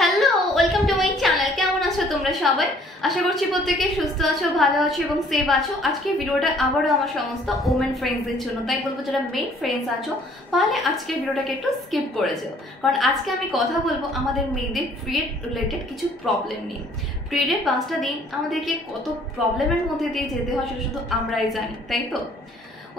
Hello welcome to my channel কেমন আছো তোমরা সবাই? আশা করছি প্রত্যেকে সুস্থ আছো, ভালো আছো এবং সেভ আছো। আজকে ভিডিওটা আবারও আমার সমস্ত ওমেন ফ্রেন্ডসদের জন্য। তাই বলব যারা মেন ফ্রেন্ডস আছো, তাহলে আজকের ভিডিওটাকে একটু স্কিপ করে যাও। কারণ আজকে আমি কথা বলব আমাদের মেয়েদের পিরিয়ড রিলেটেড কিছু প্রবলেম নিয়ে। পিরিয়ডের পাঁচটা দিন আমাদেরকে কত প্রবলেমের মধ্যে দিয়ে যেতে হয় সেটা শুধু আমরাই জানি, তাই তো?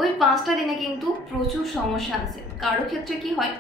ওই পাঁচটা দিনে কিন্তু প্রচুর সমস্যা আছে। কারও ক্ষেত্রে কি হয়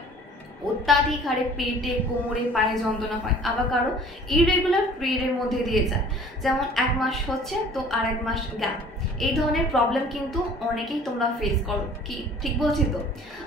অত্যাধিক হারে পেটে, কোমরে, পায়ে যন্ত্রণা হয়। আবার কারও ইরেগুলার পিরিয়ডের মধ্যে দিয়ে যায়। যেমন এক মাস হচ্ছে, তো আর এক মাস গ্যাপ এই ধরনের প্রবলেম কিন্তু অনেকেই তোমরা ফেস করো। কি? ঠিক বলছি তো?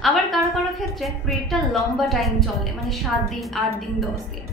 আবার কারও কারও ক্ষেত্রে পিরিয়ডটা লম্বা টাইম চলে মানে সাত দিন, আট দিন, দশ দিন।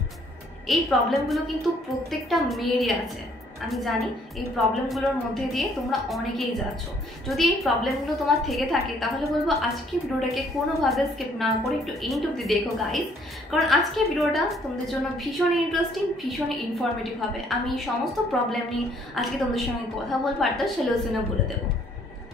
এই প্রবলেমগুলো কিন্তু প্রত্যেকটা মেয়েরই আছে। আমি জানি এই প্রবলেমগুলোর মধ্যে দিয়ে তোমরা অনেকেই যাচ্ছ। যদি এই প্রবলেমগুলো তোমার থেকে থাকে, তাহলে বলব আজকে ভিডিওটাকে কোনোভাবে স্কিপ না করে একটু এন্ড অব্দি দেখো গাইজ কারণ আজকে ভিডিওটা তোমাদের জন্য ভীষণ ইন্টারেস্টিং ভীষণ ইনফরমেটিভ হবে। আমি সমস্ত প্রবলেম নিয়ে আজকে তোমাদের সঙ্গে কথা বলব আর তার সলিউশনও বলে দেবো।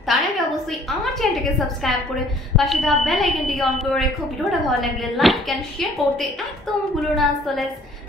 তার আগে অবশ্যই আমার চ্যানেলটাকে সাবস্ক্রাইব করে পাশে দেওয়া বেল আইকনটিকে অন করে রেখো। ভিডিওটা ভালো লাগলে লাইক অ্যান্ড শেয়ার করতে একদম ভুলো না। সো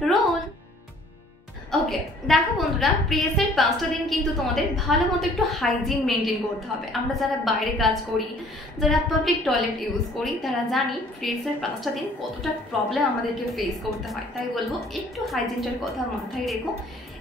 রোল ওকে দেখো বন্ধুরা প্রিয়েসের পাঁচটা দিন কিন্তু তোমাদের ভালো মতো একটু হাইজিন মেনটেন করতে হবে। আমরা যারা বাইরে কাজ করি, যারা পাবলিক টয়লেট ইউজ করি, তারা জানি প্রিয়েসের পাঁচটা দিন কতটা প্রবলেম আমাদেরকে ফেস করতে হয়। তাই বলব, একটু হাইজিনটার কথা মাথায় রেখো।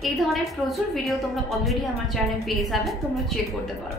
এই ধরনের প্রচুর ভিডিও তোমরা অলরেডি আমার চ্যানেলে পেয়ে যাবে, তোমরা চেক করতে পারো।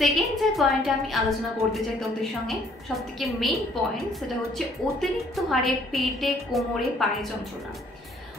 সেকেন্ড যে পয়েন্টটা আমি আলোচনা করতে চাই তোমাদের সঙ্গে সব থেকে মেইন পয়েন্ট সেটা হচ্ছে অতিরিক্ত হারে পেটে কোমরে পায়ে যন্ত্রণা।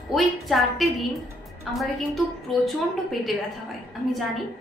ওই চারটে দিন আমাদের কিন্তু প্রচণ্ড পেটে ব্যথা হয়, আমি জানি।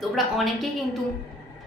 তোমরা অনেকে কিন্তু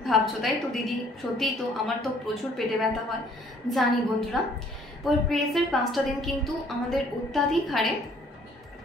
ভাবছ, তাই তো দিদি? সত্যিই তো আমার তো প্রচুর পেটে ব্যথা হয়। জানি বন্ধুরা। ওই প্রেসের পাঁচটা দিন কিন্তু আমাদের অত্যাধিক হারে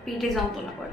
পেটে যন্ত্রণা করে।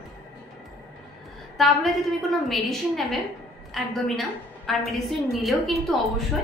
তা যে তুমি কোনো মেডিসিন নেবে, একদমই না। আর মেডিসিন নিলেও কিন্তু অবশ্যই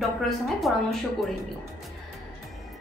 ডক্টরের সঙ্গে পরামর্শ করে নিও।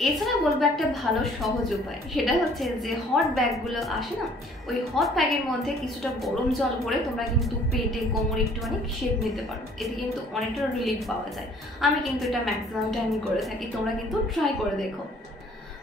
এছাড়া বলব একটা ভালো সহজ উপায়। সেটা হচ্ছে যে হট ব্যাগগুলো আসে না, ওই হট ব্যাগের মধ্যে কিছুটা গরম জল ভরে তোমরা কিন্তু পেটে, কোমরে একটুখানি শেপ নিতে পারো। এতে কিন্তু অনেকটা রিলিফ পাওয়া যায়। আমি কিন্তু এটা ম্যাক্সিমাম টাইম করে থাকি, তোমরা কিন্তু ট্রাই করে দেখো।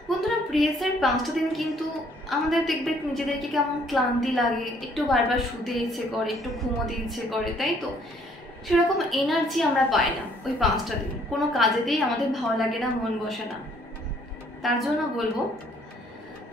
বন্ধুরা প্রিয়েসের পাঁচটা দিন কিন্তু আমাদের দেখবে নিজেদেরকে কেমন ক্লান্তি লাগে, একটু বারবার শুতে ইচ্ছে করে, একটু ঘুমোতে ইচ্ছে করে, তাই তো? সেরকম এনার্জি আমরা পাই না ওই পাঁচটা দিন। কোনো কাজেতেই আমাদের ভালো লাগে না, মন বসে না। তার জন্য বলব,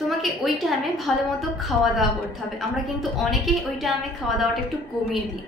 তোমাকে ওই টাইমে ভালো মতো খাওয়া দাওয়া করতে হবে। আমরা কিন্তু অনেকেই ওই টাইমে খাওয়া দাওয়াটা একটু কমিয়ে দিই।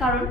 কারণ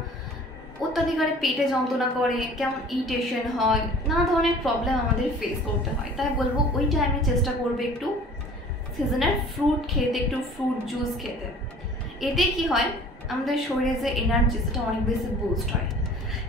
অত্যাধিকারে পেটে যন্ত্রণা করে, কেমন ইটেশন হয়, নানা ধরনের প্রবলেম আমাদের ফেস করতে হয়। তাই বলব, ওই টাইমে চেষ্টা করবে একটু সিজনের ফ্রুট খেতে, একটু ফ্রুট জুস খেতে। এতে কি হয়, আমাদের শরীরে যে এনার্জি সেটা অনেক বেশি বুস্ট হয়।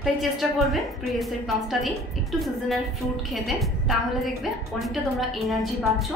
তাই চেষ্টা করবে প্রিয়েসের পাঁচটা দিন একটু সিজনাল ফ্রুট খেতে। তাহলে দেখবে অনেকটা তোমরা এনার্জি পাচ্ছ।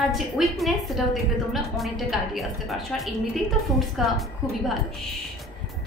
আর যে উইকনেস সেটাও দেখবে তোমরা অনেকটা কাটিয়ে আসতে পারছ। আর এমনিতেই তো ফ্রুটস খাওয়া খুবই ভালো।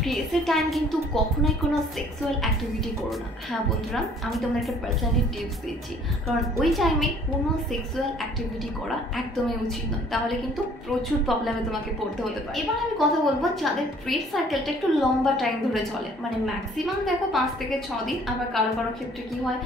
প্রিয়েসের টাইম কিন্তু কখনোই কোনো সেক্সুয়াল অ্যাক্টিভিটি করো না। হ্যাঁ বন্ধুরা, আমি তোমাদের একটা পার্সোনালি টিপস দিচ্ছি। কারণ ওই টাইমে কোনো সেক্সুয়াল অ্যাক্টিভিটি করা একদমই উচিত নয়। তাহলে কিন্তু প্রচুর প্রবলেমে তোমাকে পড়তে হতে পারে। এবার আমি কথা বলব যাদের প্রিড সাইকেলটা একটু লম্বা টাইম ধরে চলে। মানে ম্যাক্সিমাম দেখো পাঁচ থেকে ছ দিন, আবার কারও কারও ক্ষেত্রে কি হয়,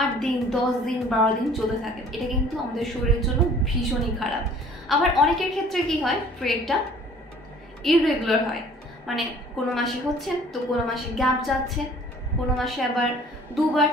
আট দিন, দশ দিন, বারো দিন চলতে থাকে। এটা কিন্তু আমাদের শরীরের জন্য ভীষণই খারাপ। আবার অনেকের ক্ষেত্রে কি হয় প্রেডটা ইরেগুলার হয়। মানে কোনো মাসে হচ্ছে, তো কোনো মাসে গ্যাপ যাচ্ছে, কোনো মাসে আবার দুবার।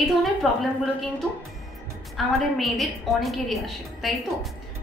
এই ধরনের প্রবলেমগুলো কিন্তু আমাদের মেয়েদের অনেকেরই আসে, তাই তো?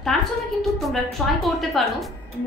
তার জন্য কিন্তু তোমরা ট্রাই করতে পারো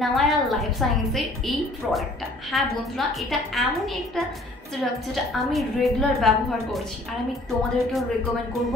নামায়া লাইফ সায়েন্সের এই প্রোডাক্টটা হ্যাঁ বন্ধুরা, এটা এমনই একটা সিরাপ যেটা আমি রেগুলার ব্যবহার করছি, আর আমি তোমাদেরকেও রেকমেন্ড করব।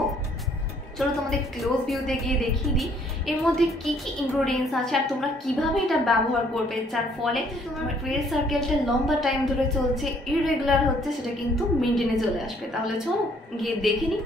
চলো তোমাদের ক্লোজ ভিউতে গিয়ে দেখিয়ে দিই এর মধ্যে কি কি ইনগ্রিডিয়েন্টস আছে আর তোমরা কীভাবে এটা ব্যবহার করবে? যার ফলে তোমার ফেস সার্কেলটা লম্বা টাইম ধরে চলছে ইরেগুলার হচ্ছে সেটা কিন্তু মেনটেনে চলে আসবে। তাহলে চলো গিয়ে দেখে নিই।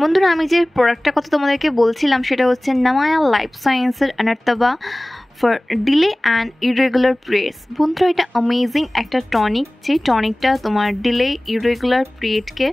বন্ধুরা আমি যে প্রোডাক্টটার কথা তোমাদেরকে বলছিলাম সেটা হচ্ছে নামায়া লাইফ সায়েন্সের অনার্তাবা for delay and irregular press বন্ধুরা, এটা অ্যামেজিং একটা টনিক যে টনিকটা তোমার ডিলে ইরেগুলার পিরিয়ডকে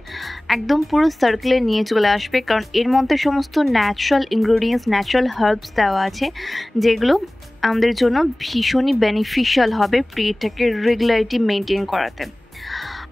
একদম পুরো সার্কেলে নিয়ে চলে আসবে। কারণ এর মধ্যে সমস্ত ন্যাচারাল ইনগ্রিডিয়েন্টস ন্যাচারাল হার্বস দেওয়া আছে, যেগুলো আমাদের জন্য ভীষণই বেনিফিশিয়াল হবে পিরিয়ডটাকে রেগুলারিটি মেনটেন করাতে।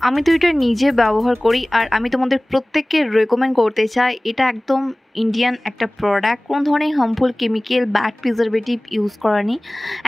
আমি তো এটা নিজে ব্যবহার করি আর আমি তোমাদের প্রত্যেককে রেকমেন্ড করতে চাই, এটা একদম ইন্ডিয়ান একটা প্রোডাক্ট কোনো ধরনের harmful chemical bad preservative use করা নেই।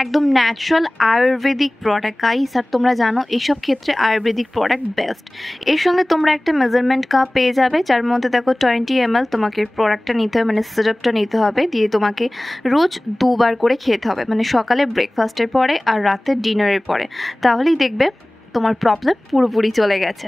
একদম ন্যাচারাল আয়ুর্বেদিক প্রোডাক্ট গাইস আর তোমরা জানো এইসব ক্ষেত্রে আয়ুর্বেদিক প্রোডাক্ট বেস্ট এর সঙ্গে তোমরা একটা মেজারমেন্ট কাপ পেয়ে যাবে, যার মধ্যে দেখো টোয়েন্টি এম তোমাকে প্রোডাক্টটা নিতে হবে মানে সিরাপটা নিতে হবে, দিয়ে তোমাকে রোজ দুবার করে খেতে হবে মানে সকালে ব্রেকফাস্টের পরে আর রাতে ডিনারের পরে। তাহলেই দেখবে তোমার প্রবলেম পুরোপুরি চলে গেছে।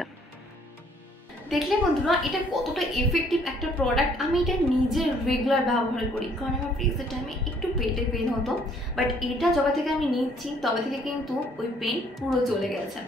দেখলে বন্ধুরা, এটা কতটা এফেক্টিভ একটা প্রোডাক্ট আমি এটা নিজে রেগুলার ব্যবহার করি। কারণ আমার প্রেসের টাইমে একটু পেটে পেন হতো। বাট এটা যবে থেকে আমি নিচ্ছি, তবে থেকে কিন্তু ওই পেন পুরো চলে গেছে।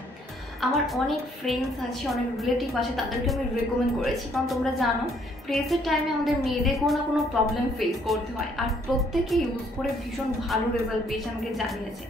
আমার অনেক ফ্রেন্ডস আছে, অনেক রিলেটিভ আছে, তাদেরকে আমি রেকমেন্ড করেছি। কারণ তোমরা জানো প্রেসের টাইমে আমাদের মেয়েদের কোনো না কোনো প্রবলেম ফেস করতে হয়। আর প্রত্যেকে ইউজ করে ভীষণ ভালো রেজাল্ট পেয়েছে, আমাকে জানিয়েছে।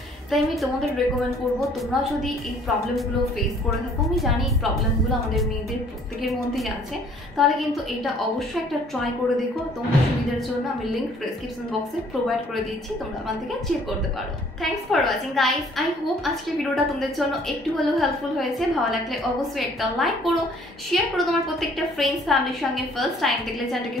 তাই আমি তোমাদের রেকমেন্ড করব, তোমরাও যদি এই প্রবলেমগুলো ফেস করে থাকো, আমি জানি এই প্রবলেমগুলো আমাদের মেয়েদের প্রত্যেকের মধ্যেই আছে, তাহলে কিন্তু এটা অবশ্যই একটা ট্রাই করে দেখো, তোমাদের সুবিধার জন্য আমি লিঙ্ক প্রেসক্রিপশন বক্সে প্রোভাইড করে দিচ্ছি তোমরা ওখান থেকে চেক করতে পারো। Thanks for watching guys I hope আজকের ভিডিওটা তোমাদের জন্য একটু হলেও হেল্পফুল হয়েছে, ভালো লাগলে অবশ্যই একটা লাইক করো শেয়ার করো তোমার প্রত্যেকটা ফ্রেন্ডস ফ্যামিলির সঙ্গে ফার্স্ট টাইম দেখলে চ্যানেলটাকে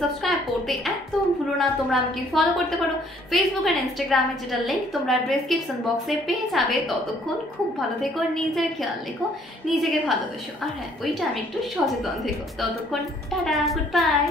সাবস্ক্রাইব করতে একদম ভুলো না, তোমরা আমাকে ফলো করতে পারো। ফেসবুক আর ইনস্টাগ্রামে যেটা লিঙ্ক তোমরা ডেসক্রিপশন বক্সে পেয়ে যাবে ততক্ষণ খুব ভালো থেকো, নিজের খেয়াল রেখো, নিজেকে ভালোবেসো। আর হ্যাঁ ওইটা আমি একটু সচেতন থেকো। ততক্ষণ টাটা গুড বাই